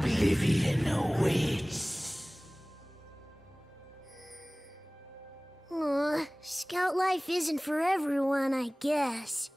Oblivion awaits. Aw, scout life isn't for everyone, I guess.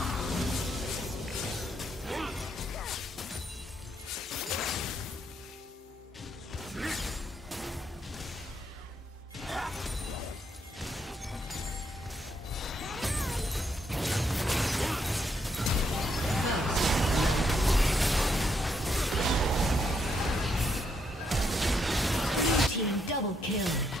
Double kill.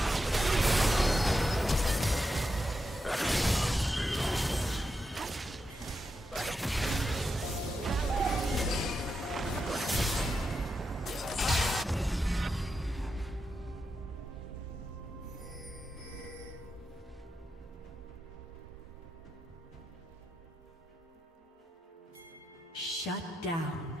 Shut down.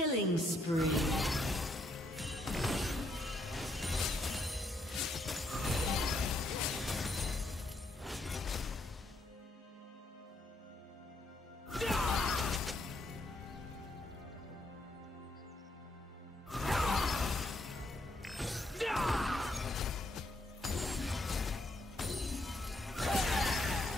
Killing spree.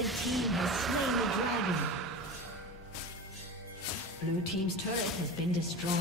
Red team has slain the dragon. Blue team's turret has been destroyed.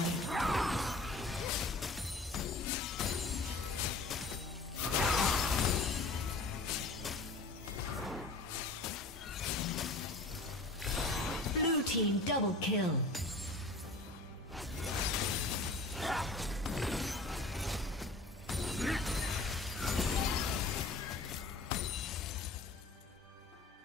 Blue team double kill.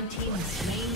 Red team slain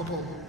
Unstoppable.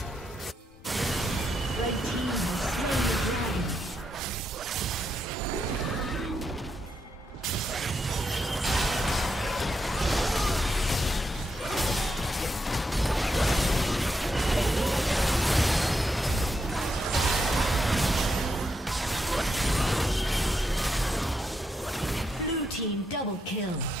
Kill.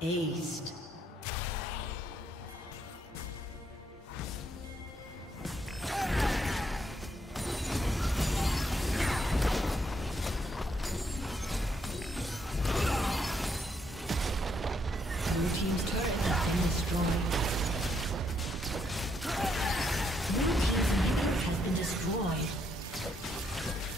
Aced.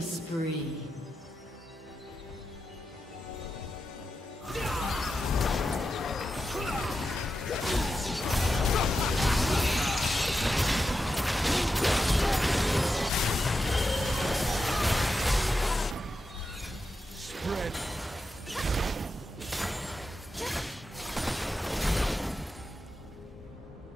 Spree.